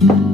thank you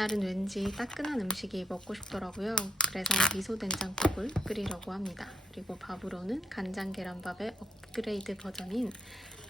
이날은 왠지 따끈한 음식이 먹고 싶더라고요. 그래서 미소 된장국을 끓이려고 합니다. 그리고 밥으로는 간장 계란밥의 업그레이드 버전인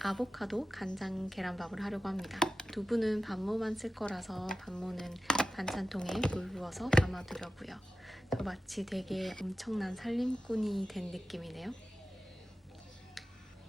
아보카도 간장 계란밥을 하려고 합니다. 두부는 반모만 쓸 거라서 반모는 반찬통에 물 부어서 담아두려고요. 저 마치 되게 엄청난 살림꾼이 된 느낌이네요.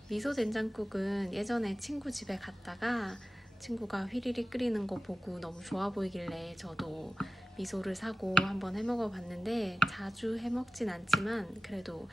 미소 된장국은 예전에 친구 집에 갔다가 친구가 휘리리 끓이는 거 보고 너무 좋아 보이길래 저도 미소를 사고 한번 해 먹어 봤는데 자주 해 먹진 않지만 그래도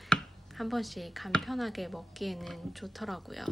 한 번씩 간편하게 먹기에는 좋더라고요.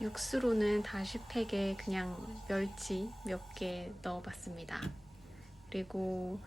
육수로는 다시팩에 그냥 멸치 몇 개 넣어봤습니다. 그리고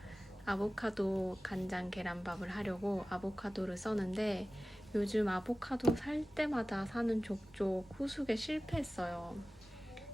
아보카도 간장 계란밥을 하려고 아보카도를 써는데 요즘 아보카도 살 때마다 사는 족족 후숙에 실패했어요.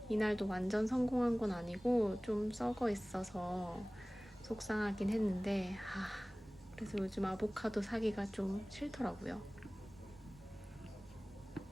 이날도 완전 성공한 건 아니고 좀 썩어 있어서 속상하긴 했는데 아, 그래서 요즘 아보카도 사기가 좀 싫더라고요.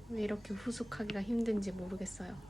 왜 이렇게 후숙하기가 힘든지 모르겠어요.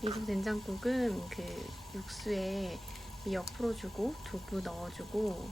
미소 된장국은 그 육수에 미역 풀어주고 두부 넣어주고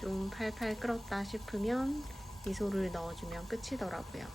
좀 팔팔 끓었다 싶으면 미소를 넣어주면 끝이더라고요.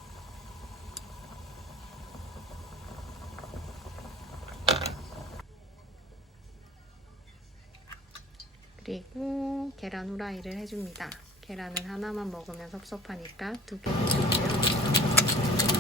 그리고 계란 후라이를 해줍니다. 계란은 하나만 먹으면 섭섭하니까 두 개 해주고요.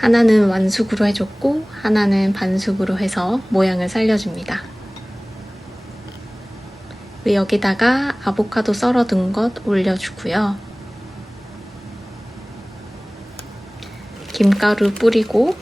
하나는 완숙으로 해줬고 하나는 반숙으로 해서 모양을 살려줍니다. 여기다가 아보카도 썰어둔 것 올려주고요. 김가루 뿌리고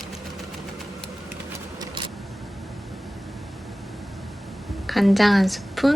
간장 한 스푼,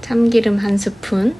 참기름 한 스푼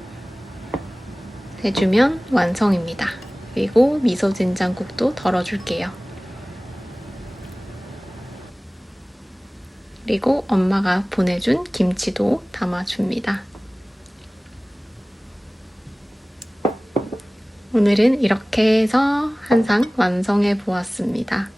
해주면 완성입니다. 그리고 미소 된장국도 덜어줄게요. 그리고 엄마가 보내준 김치도 담아줍니다. 오늘은 이렇게 해서 한 상 완성해 보았습니다.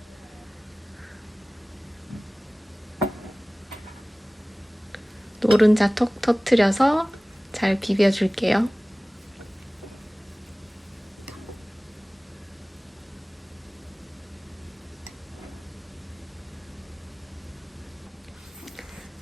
노른자 톡 터트려서 잘 비벼줄게요.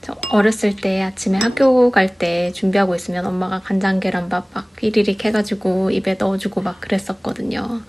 저 어렸을 때 아침에 학교 갈 때 준비하고 있으면 엄마가 간장 계란밥 막 휘리릭 해가지고 입에 넣어주고 막 그랬었거든요.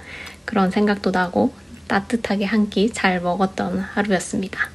그런 생각도 나고 따뜻하게 한 끼 잘 먹었던 하루였습니다.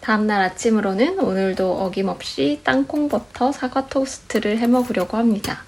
다음날 아침으로는 오늘도 어김없이 땅콩버터 사과 토스트를 해 먹으려고 합니다.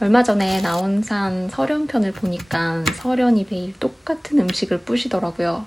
얼마 전에 나온산 설연편을 보니까 설연이 매일 똑같은 음식을 뿌시더라고요.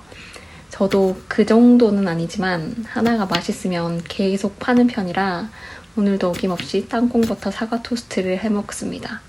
저도 그 정도는 아니지만 하나가 맛있으면 계속 파는 편이라 오늘도 어김없이 땅콩버터 사과 토스트를 해 먹습니다.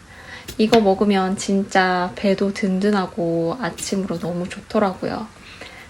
이거 먹으면 진짜 배도 든든하고 아침으로 너무 좋더라고요.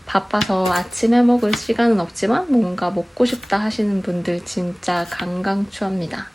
바빠서 아침에 먹을 시간은 없지만 뭔가 먹고 싶다 하시는 분들 진짜 강강추합니다.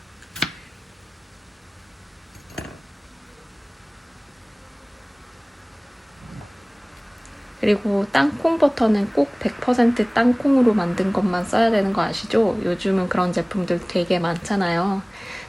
그리고 땅콩 버터는 꼭 100% 땅콩으로 만든 것만 써야 되는 거 아시죠? 요즘은 그런 제품들 되게 많잖아요.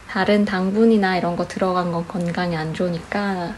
다른 당분이나 이런 거 들어간 건 건강에 안 좋으니까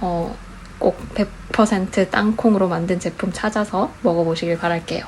어, 꼭 100% 땅콩으로 만든 제품 찾아서 먹어보시길 바랄게요.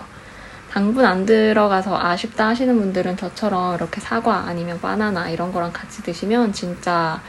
당분 안 들어가서 아쉽다 하시는 분들은 저처럼 이렇게 사과 아니면 바나나 이런 거랑 같이 드시면 진짜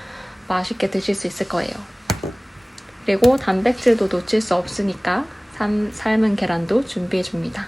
맛있게 드실 수 있을 거예요. 그리고 단백질도 놓칠 수 없으니까 삶, 삶은 계란도 준비해 줍니다.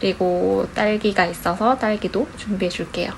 그리고 딸기가 있어서 딸기도 준비해 줄게요.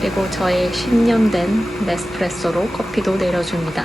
그리고 저의 10년 된 네스프레소로 커피도 내려줍니다.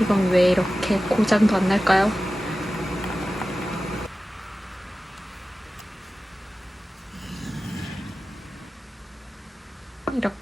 이건 왜 이렇게 고장도 안 날까요?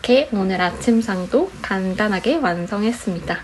이렇게 오늘 아침상도 간단하게 완성했습니다.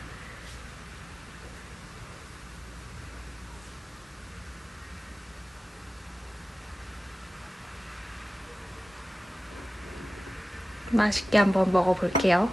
맛있게 한번 먹어볼게요.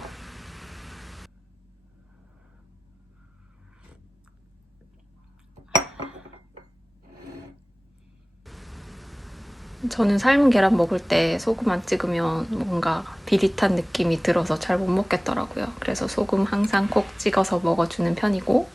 저는 삶은 계란 먹을 때 소금 안 찍으면 뭔가 비릿한 느낌이 들어서 잘 못 먹겠더라고요. 그래서 소금 항상 꼭 찍어서 먹어주는 편이고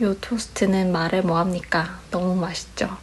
이 토스트는 말을 뭐합니까? 너무 맛있죠?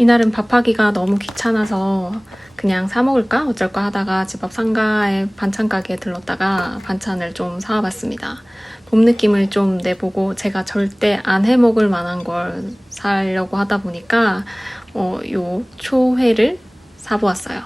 이날은 밥하기가 너무 귀찮아서 그냥 사 먹을까 어쩔까 하다가 집 앞 상가에 반찬 가게에 들렀다가 반찬을 좀 사와봤습니다. 봄 느낌을 좀 내보고 제가 절대 안 해 먹을 만한 걸 사려고 하다 보니까 어, 요 초회를 사보았어요.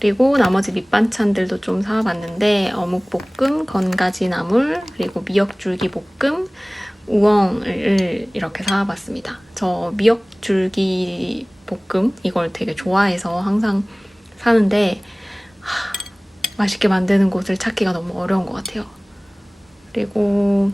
그리고 나머지 밑반찬들도 좀 사와봤는데 어묵볶음, 건가지 나물, 그리고 미역줄기 볶음, 우엉을 이렇게 사와봤습니다. 저 미역 줄기 볶음 이걸 되게 좋아해서 항상 사는데 하, 맛있게 만드는 곳을 찾기가 너무 어려운 것 같아요. 그리고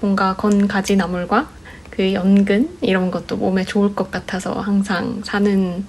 뭔가 건가지 나물과 그 연근 이런 것도 몸에 좋을 것 같아서 항상 사는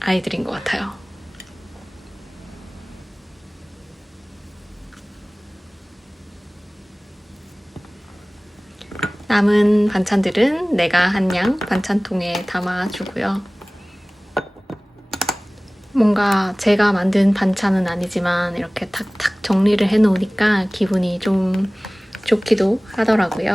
아이들인 것 같아요. 남은 반찬들은 내가 한 양 반찬통에 담아주고요. 뭔가 제가 만든 반찬은 아니지만 이렇게 탁탁 정리를 해놓으니까 기분이 좀 좋기도 하더라고요.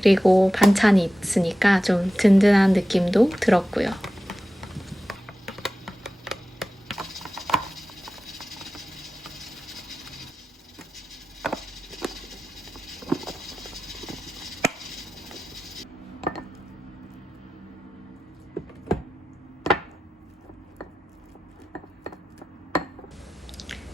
그리고 반찬이 있으니까 좀 든든한 느낌도 들었고요.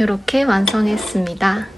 이렇게 완성했습니다.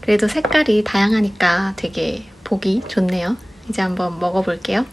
그래도 색깔이 다양하니까 되게 보기 좋네요. 이제 한번 먹어볼게요.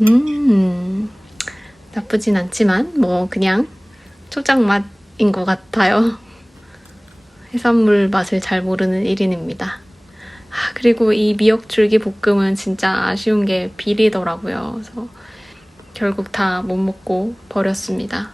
음, 나쁘진 않지만 뭐 그냥 초장 맛인 것 같아요. 해산물 맛을 잘 모르는 1인입니다. 아, 그리고 이 미역 줄기 볶음은 진짜 아쉬운 게 비리더라고요. 그래서 결국 다 못 먹고 버렸습니다.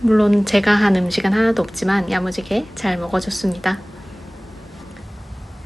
물론 제가 한 음식은 하나도 없지만 야무지게 잘 먹어줬습니다.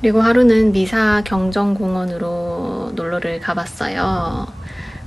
그리고 하루는 미사 경정공원으로 놀러를 가봤어요.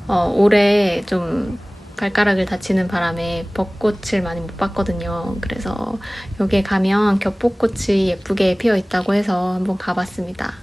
어, 올해 좀 발가락을 다치는 바람에 벚꽃을 많이 못 봤거든요. 그래서 여기에 가면 겹벚꽃이 예쁘게 피어 있다고 해서 한번 가봤습니다.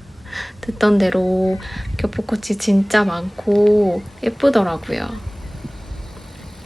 듣던 대로 겹벚꽃이 진짜 많고 예쁘더라고요.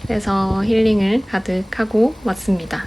그래서 힐링을 가득하고 왔습니다.